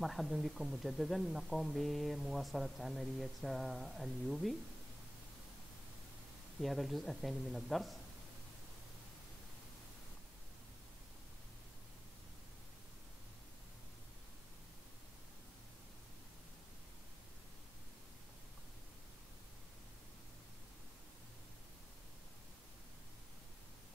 مرحبا بكم مجددا. نقوم بمواصلة عملية اليوبي في هذا الجزء الثاني من الدرس.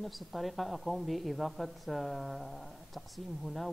بنفس الطريقة أقوم بإضافة آه، تقسيم هنا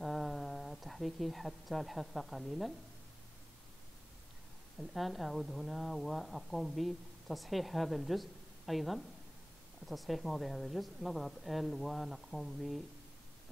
وتحريكه آه، حتى الحافة قليلا. الآن أعود هنا وأقوم بتصحيح هذا الجزء أيضا. تصحيح موضع هذا الجزء. نضغط L ونقوم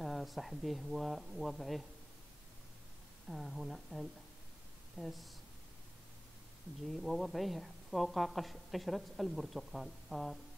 بسحبه ووضعه آه، هنا L S G ووضعه فوق قشرة البرتقال. R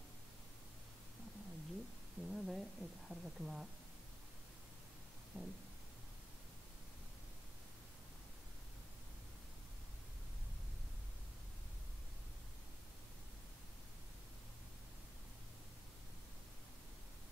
لماذا يتحرك مع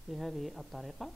بهذه الطريقة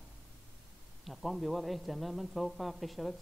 نقوم بوضعه تماما فوق قشرة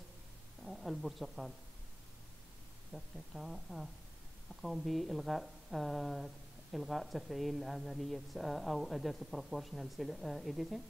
البرتقال. دقيقة آه، أقوم بإلغاء آه، إلغاء تفعيل عملية آه، أو أداة ال proportional editing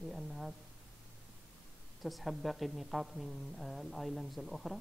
آه، لأنها تسحب باقي النقاط من آه، ال islands الأخرى.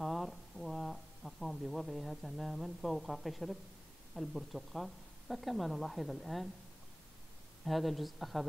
R وأقوم بوضعها تماما فوق قشرة البرتقال. فكما نلاحظ الآن هذا الجزء أخذ,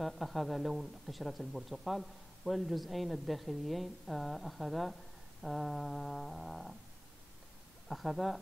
أخذ لون قشرة البرتقال والجزئين الداخليين أخذ أخذ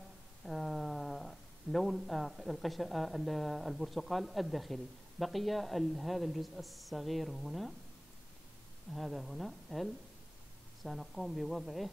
لون آه، القشر آه، البرتقال الداخلي. بقي هذا الجزء الصغير هنا. هذا هنا L سنقوم بوضعه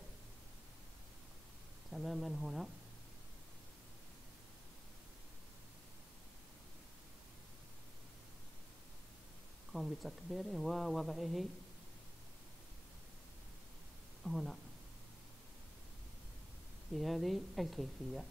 تماما هنا. قوم بتكبيره ووضعه هنا. بهذه الكيفية.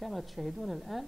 كما تشاهدون الآن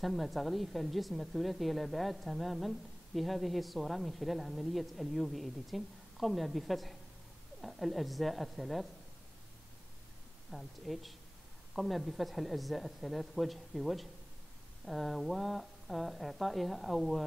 تم تغليف الجسم الثلاثي الأبعاد تماما بهذه الصورة من خلال عملية اليو في إيديتين قمنا بفتح الأجزاء الثلاث Alt H قمنا بفتح الأجزاء الثلاث وجه بوجه آه وإعطائها أو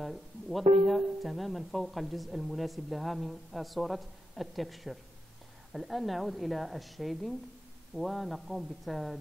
وضعها تماما فوق الجزء المناسب لها من صورة التكشر. الآن نعود إلى الشيدنج. ونقوم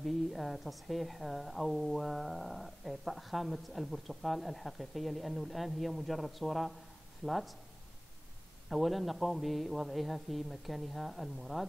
بتصحيح آه، أو آه، إعطاء خامة البرتقال الحقيقية لأنه الآن هي مجرد صورة فلات أولا نقوم بوضعها في مكانها المراد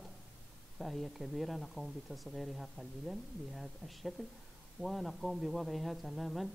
فهي كبيرة نقوم بتصغيرها قليلا بهذا الشكل ونقوم بوضعها تماما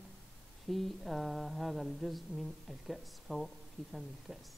في آه هذا الجزء من الكأس فوق في فم الكأس.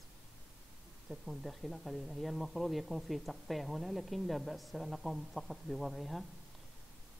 تكون داخلة قليلا هي المفروض يكون فيه تقطيع هنا لكن لا بأس نقوم فقط بوضعها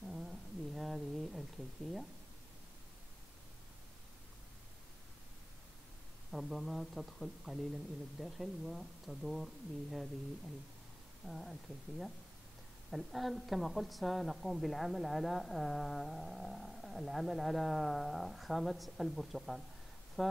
آه، بهذه الكيفية. ربما تدخل قليلا إلى الداخل وتدور بهذه آه، الكيفية. الآن كما قلت سنقوم بالعمل على آه، العمل على خامة البرتقال. ف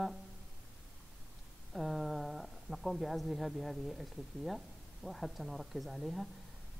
نقوم بعزلها بهذه الكيفية وحتى نركز عليها.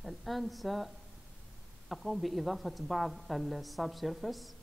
الآن سأقوم بإضافة بعض ال subsurface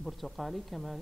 برتقالي كما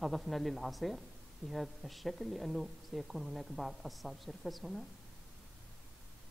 أضفنا للعصير بهذا الشكل لأنه سيكون هناك بعض ال subsurface هنا.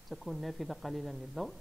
تكون نافذة قليلا للضوء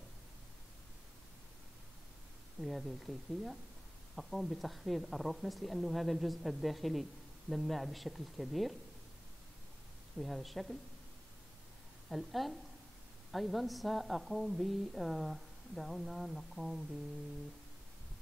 بهذه الكيفية. أقوم بتخفيض الروفنس لأنه هذا الجزء الداخلي لماع بشكل كبير. بهذا الشكل. الآن أيضا سأقوم ب آه، دعونا نقوم ب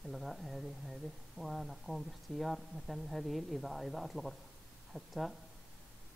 إلغاء هذه هذه ونقوم باختيار مثلا هذه الإضاءة إضاءة الغرفة. حتى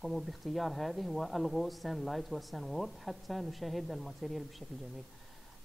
قوموا باختيار هذه وألغوا scene lights و scene world حتى نشاهد ال material بشكل جميل.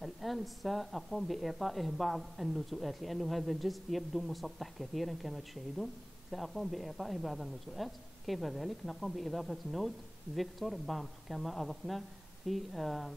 الآن سأقوم بإعطائه بعض النتوءات لأن هذا الجزء يبدو مسطح كثيرا كما تشاهدون. سأقوم بإعطائه بعض النتوءات كيف ذلك؟ نقوم بإضافة node vector bump كما أضفنا في آه،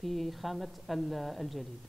في خامة الجليد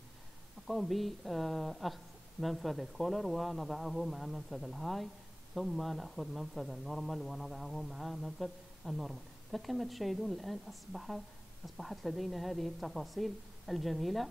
نقوم بأخذ منفذ ال color ونضعه مع منفذ الهاي ثم نأخذ منفذ ال normal ونضعه مع منفذ ال normal فكما تشاهدون الآن أصبح أصبحت لدينا هذه التفاصيل الجميلة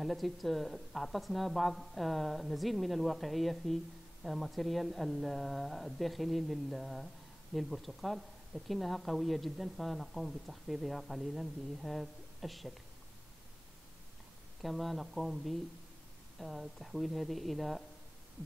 التي أعطتنا بعض آه، مزيد من الواقعية في material الداخلي للبرتقال لكنها قوية جدا فنقوم بتخفيضها قليلا بهذا الشكل. كما نقوم بتحويل هذه إلى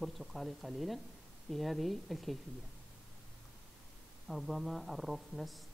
برتقالي قليلا بهذه الكيفية. ربما ال roughness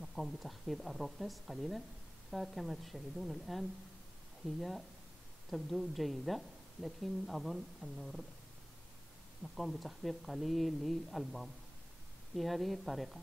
نقوم بتخفيض ال roughness قليلا فكما تشاهدون الآن هي تبدو جيدة لكن أظن أن نقوم بتخفيض قليل لل bump بهذه الطريقة.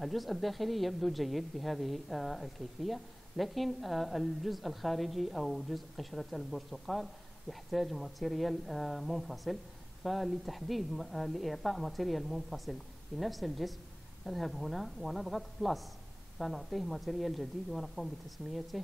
الجزء الداخلي يبدو جيد بهذه آه، الكيفية لكن آه، الجزء الخارجي أو جزء قشرة البرتقال يحتاج material آه، منفصل. فلتحديد لإعطاء material منفصل لنفس الجسم نذهب هنا ونضغط plus فنعطيه material جديد ونقوم بتسميته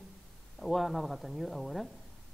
ونضغط new أولا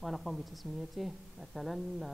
ونقوم بتسميته مثلا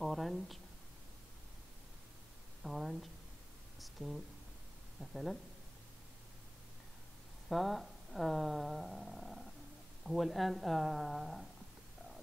orange orange skin مثلا. ف آه، هو الآن آه،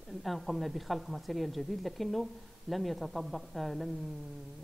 الآن قمنا بخلق ماتيريال جديد لكنه لم يتطبق آه، لم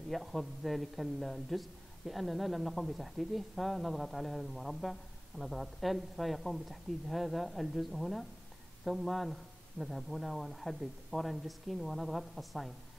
يأخذ ذلك الجزء لأننا لم نقم بتحديده فنضغط على هذا المربع ونضغط L فيقوم بتحديد هذا الجزء هنا ثم نذهب هنا ونحدد Orange Skin ونضغط Assign.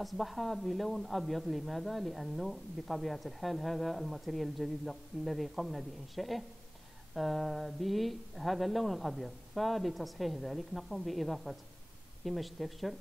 أصبح بلون أبيض. لماذا؟ لأنه بطبيعة الحال هذا الماتيريال الجديد الذي قمنا بإنشائه آه، به هذا اللون الأبيض. فلتصحيح ذلك نقوم بإضافة Image Texture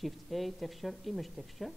Shift A Texture Image Texture.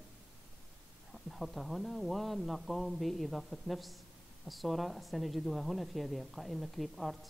نحطها هنا ونقوم بإضافة نفس الصورة سنجدها هنا في هذه القائمة Clip Art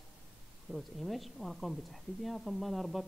Fruit Image ونقوم بتحديدها ثم نربط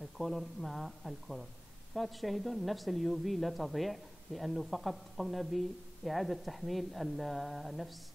ال color مع ال color فتشاهدون نفس ال UV لا تضيع لأنه فقط قمنا بإعادة تحميل نفس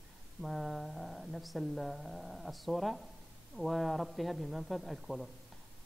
نفس الصورة وربطها بمنفذ ال color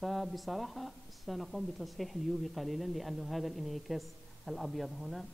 فبصراحة سنقوم بتصحيح ال UV قليلا لأن هذا الانعكاس الأبيض هنا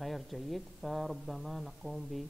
غير جيد. فربما نقوم ب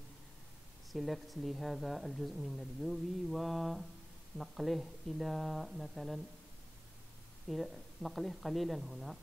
select لهذا الجزء من ال UV ونقله إلى مثلا إلى نقله قليلا هنا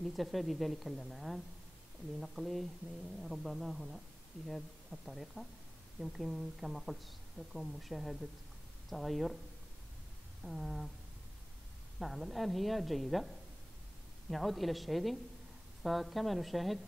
لتفادي ذلك اللمعان لنقله ربما هنا بهذه الطريقة. يمكن كما قلت لكم مشاهدة تغير. آه نعم الآن هي جيدة. نعود إلى الشيدنج فكما نشاهد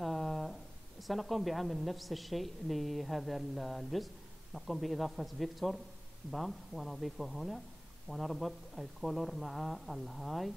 آه سنقوم بعمل نفس الشيء لهذا الجزء. نقوم بإضافة vector bump ونضيفه هنا. ونربط ال color مع ال height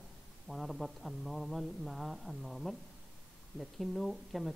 ونربط ال normal مع ال normal. لكنه كما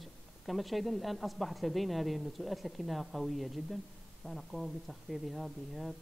كما تشاهدون الآن أصبحت لدينا هذه النتوءات لكنها قوية جدا فنقوم بتخفيضها بهذا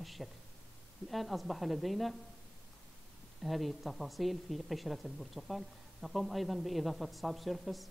الشكل. الآن أصبح لدينا هذه التفاصيل في قشرة البرتقال. نقوم أيضا بإضافة subsurface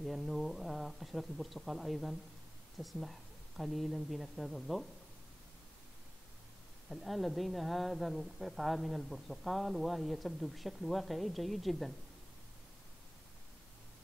لأنه آه، قشرة البرتقال أيضا تسمح قليلا بنفاذ الضوء. الآن لدينا هذا القطعة من البرتقال وهي تبدو بشكل واقعي جيد جدا.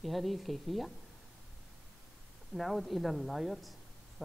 بهذه الكيفية نعود إلى اللايوت ف...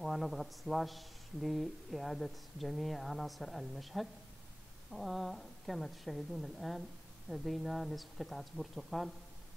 ونضغط سلاش لإعادة جميع عناصر المشهد. وكما تشاهدون الآن لدينا نصف قطعة برتقال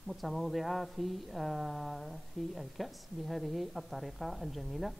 متموضعة في آه، في الكأس بهذه الطريقة الجميلة.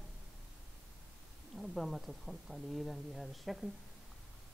ربما تدخل قليلا بهذا الشكل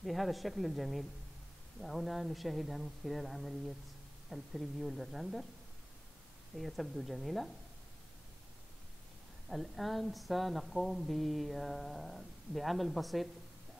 بهذا الشكل الجميل. هنا نشاهدها من خلال عملية ال preview لل render. هي تبدو جميلة. الآن سنقوم بعمل بسيط.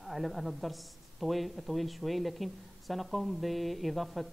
أعلم أن الدرس طويل, طويل شوي لكن سنقوم بإضافة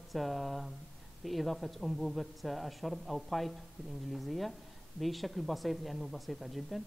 بإضافة أنبوبة الشرب أو بايب بالإنجليزية بشكل بسيط لأنه بسيطة جدا.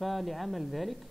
فلعمل ذلك.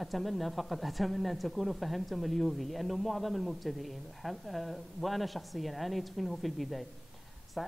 أتمنى فقط أتمنى أن تكونوا فهمتم اليوفي لأنه معظم المبتدئين آه، وأنا شخصيا عانيت منه في البداية.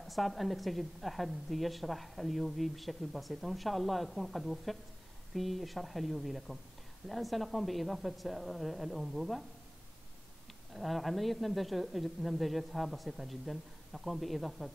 صعب أنك تجد أحد يشرح اليوفي بشكل بسيط وإن شاء الله أكون قد وفقت في شرح ال UV لكم. الآن سنقوم بإضافة آه، الأنبوبة. آه، عملية نمذجتها بسيطة جدا. نقوم بإضافة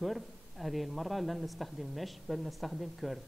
curve هذه المرة لن نستخدم mesh بل نستخدم curve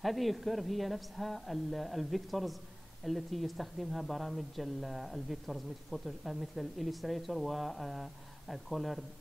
هذه ال curve هي نفسها ال vectors التي يستخدمها برامج ال vectors مثل فوتو مثل ال Illustrator وال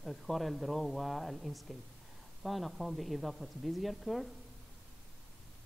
CorelDRAW وال Inkscape فنقوم بإضافة bezier curve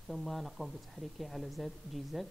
ثم نقوم بتحريكه على Z G Z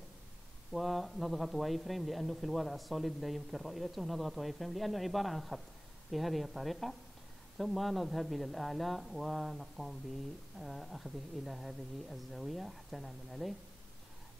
ونضغط wireframe لأنه في الوضع ال solid لا يمكن رؤيته نضغط wireframe لأنه عبارة عن خط بهذه الطريقة. ثم نذهب إلى الأعلى ونقوم بأخذه إلى هذه الزاوية حتى نعمل عليه.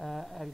آه،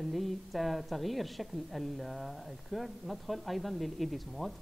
لتغيير شكل ال curve ندخل أيضا لل edit mode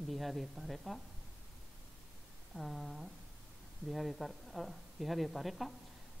بهذه الطريقة. آه، بهذه آه، بهذه الطريقة.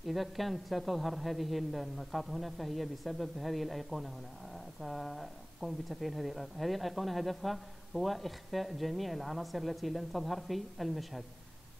إذا كانت لا تظهر هذه النقاط هنا فهي بسبب هذه الأيقونة هنا. فقم بتفعيل هذه الأيقونة. هذه الأيقونة هدفها هو إخفاء جميع العناصر التي لن تظهر في المشهد.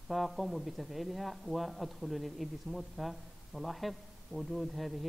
فقوموا بتفعيلها وأدخلوا للإيديت مود فنلاحظ وجود هذه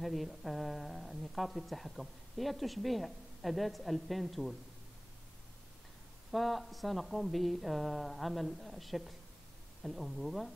هذه آه، النقاط للتحكم. هي تشبه أداة ال pen tool. فسنقوم بعمل شكل الأنبوبة.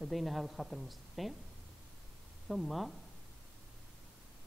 لدينا هذا الخط المستقيم. ثم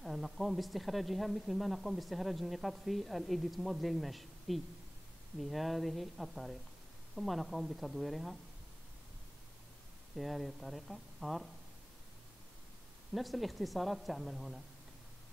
نقوم باستخراجها مثل ما نقوم باستخراج النقاط في ال edit mode لل mesh E بهذه الطريقة. ثم نقوم بتدويرها بهذه الطريقة R. نفس الاختصارات تعمل هنا.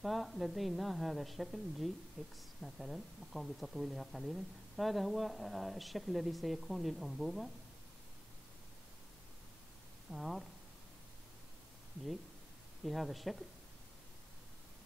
فلدينا هذا الشكل G X مثلا نقوم بتطويلها قليلا. فهذا هو آه، الشكل الذي سيكون للأنبوبة. R G بهذا الشكل.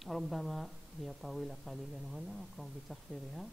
ربما هي طويلة قليلا هنا أقوم بتخفيضها.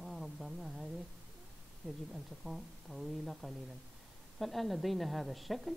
وربما هذه يجب أن تكون طويلة قليلا. فالآن لدينا هذا الشكل.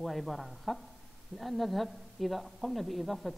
هو عبارة عن خط. الآن نذهب إذا قمنا بإضافة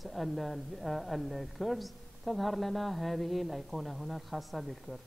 ال curves تظهر لنا هذه الأيقونة هنا الخاصة بال curve.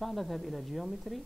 فنذهب إلى geometry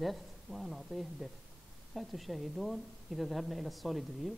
depth ونعطيه depth. فتشاهدون إذا ذهبنا إلى ال solid view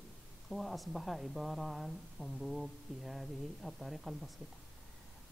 هو أصبح عبارة عن أنبوب بهذه الطريقة البسيطة.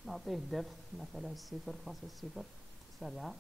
نعطيه depth مثلا صفر فاصل صفر سبعة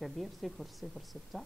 كبير صفر صفر ستة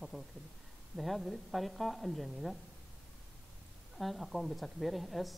قطر كبير. بهذه الطريقة الجميلة الآن أقوم بتكبيره S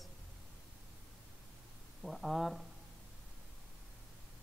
و R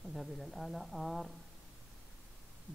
أذهب إلى الأعلى R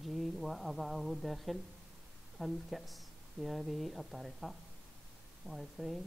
G وأضعه داخل الكأس. بهذه الطريقة. واي فريم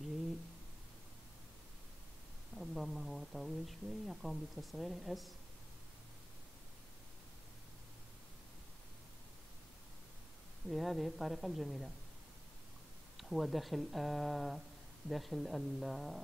جي ربما هو طويل شوي. يقوم بتصغيره اس بهذه الطريقة الجميلة. هو داخل آه داخل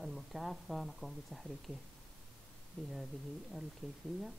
المكعب فنقوم بتحريكه بهذه الكيفية.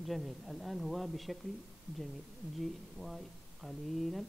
جميل. الآن هو بشكل جميل. G Y قليلا.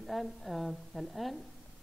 الآن آه الآن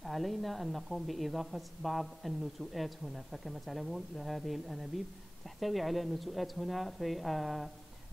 علينا أن نقوم بإضافة بعض النتوءات هنا. فكما تعلمون هذه الأنابيب تحتوي على نتوءات هنا في آه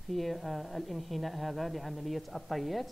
في آه الانحناء هذا لعملية الطيات.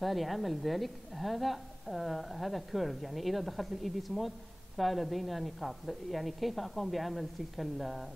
فلعمل ذلك هذا آه هذا curve يعني إذا دخلت لل edit mode فلدينا نقاط. يعني كيف أقوم بعمل تلك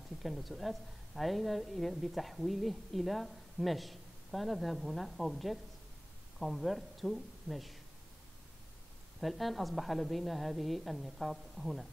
تلك النتوءات؟ علينا بتحويله إلى mesh. فنذهب هنا object convert to mesh. فالآن أصبح لدينا هذه النقاط هنا.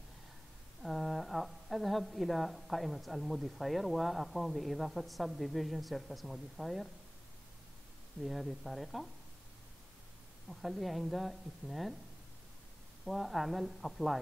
آه، أذهب إلى قائمة الموديفاير وأقوم بإضافة subdivision surface modifier بهذه الطريقة. وأخليه عند اثنان وأعمل apply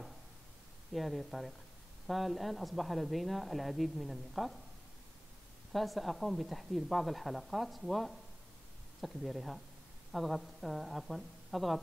بهذه الطريقة. فالآن أصبح لدينا العديد من النقاط. فسأقوم بتحديد بعض الحلقات تكبيرها أضغط آه، عفوا أضغط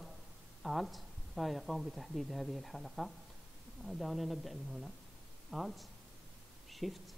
Alt فيقوم بتحديد هذه الحلقة. دعونا نبدأ من هنا. Alt Shift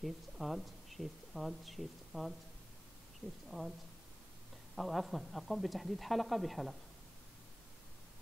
Shift Alt Shift Alt Shift Alt Shift Alt. أو عفوا أقوم بتحديد حلقة بحلقة.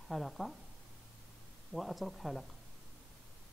حلقة وأترك حلقة.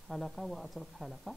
حلقة وأترك حلقة.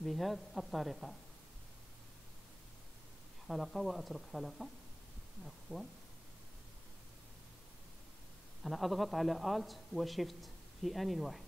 بهذه الطريقة. حلقة وأترك حلقة. عفوا. أنا أضغط على Alt و Shift في آن واحد.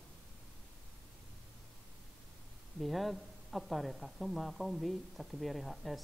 بهذه الطريقة ثم أقوم بتكبيرها S.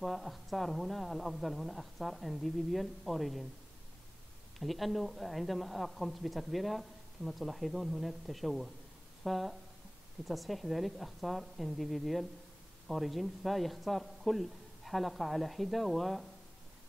فأختار هنا الأفضل هنا أختار Individual Origin. لأنه عندما قمت بتكبيرها كما تلاحظون هناك تشوه. فلتصحيح ذلك أختار Individual Origin فيختار كل حلقة على حدة ويقوم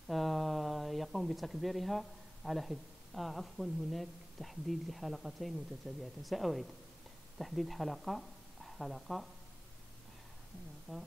آه، بتكبيرها على حدة. آه عفوا هناك تحديد لحلقتين متتابعتين. سأعيد. تحديد حلقة حلقة حلقة.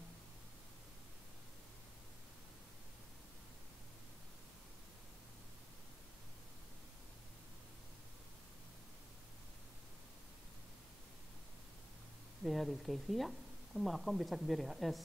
بهذه الكيفية ثم أقوم بتكبيرها S.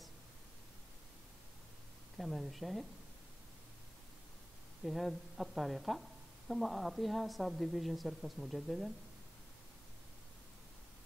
كما نشاهد بهذه الطريقة ثم أعطيها Subdivision Surface مجددا.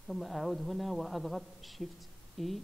ثم أعود هنا وأضغط Shift E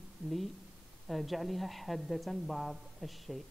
لجعلها حادة بعض الشيء.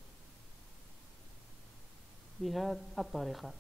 بهذه الطريقة.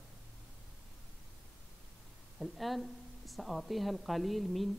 الآن سأعطيها القليل من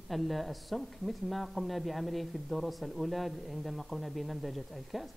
السمك مثل ما قمنا بعمله في الدروس الأولى عندما قمنا بنمذجة الكأس.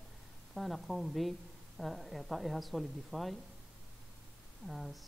فنقوم بإعطائها solidify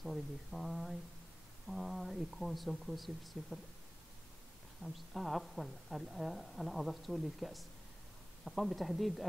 solidify يكون سمكه صفر صفر خمس. آه عفوا. أنا أضفته للكأس. أقوم بتحديد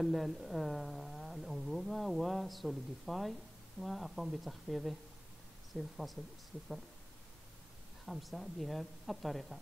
الأنبوبة وسوليديفاي وأقوم بتخفيضه صفر فاصل صفر. خمسة بهذه الطريقة.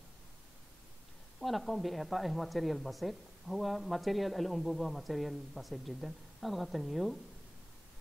ونقوم بإعطائه material بسيط. هو material الأنبوبة material بسيط جدا. نضغط new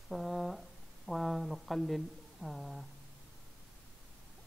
ف ونقلل آه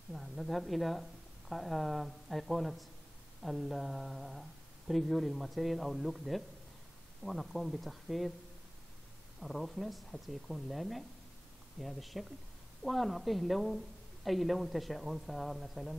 نعم نذهب إلى آه أيقونة ال preview لل material أو ال look dev ونقوم بتخفيض ال roughness حتى يكون لامع بهذا الشكل. ونعطيه لون أي لون تشاءون فمثلا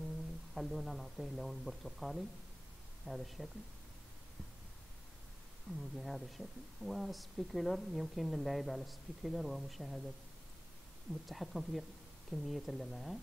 خلونا نعطيه لون برتقالي بهذا الشكل. بهذا الشكل. و specular يمكن اللعب على ال specular ومشاهدة والتحكم في كمية اللمعان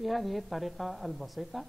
بهذه الطريقة البسيطة.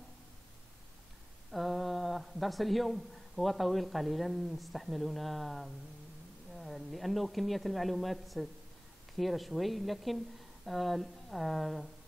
آه، درس اليوم هو طويل قليلا استحملونا آه، لأنه كمية المعلومات كثيرة شوي لكن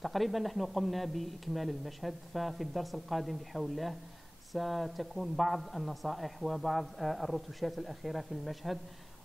تقريبا نحن قمنا بإكمال المشهد ففي الدرس القادم بحول الله ستكون بعض النصائح وبعض الرتوشات الأخيرة في المشهد.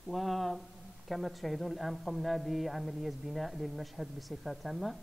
وكما تشاهدون الآن قمنا بعملية بناء للمشهد بصفة تامة.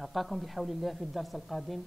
ألقاكم بحول الله في الدرس القادم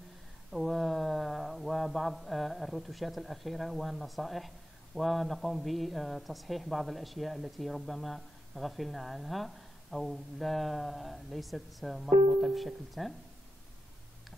وبعض الرتوشات الأخيرة والنصائح. ونقوم بتصحيح بعض الأشياء التي ربما غفلنا عنها. أو لا ليست مربوطة بشكل تام.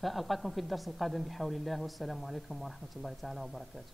فألقاكم في الدرس القادم بحول الله والسلام عليكم ورحمة الله تعالى وبركاته.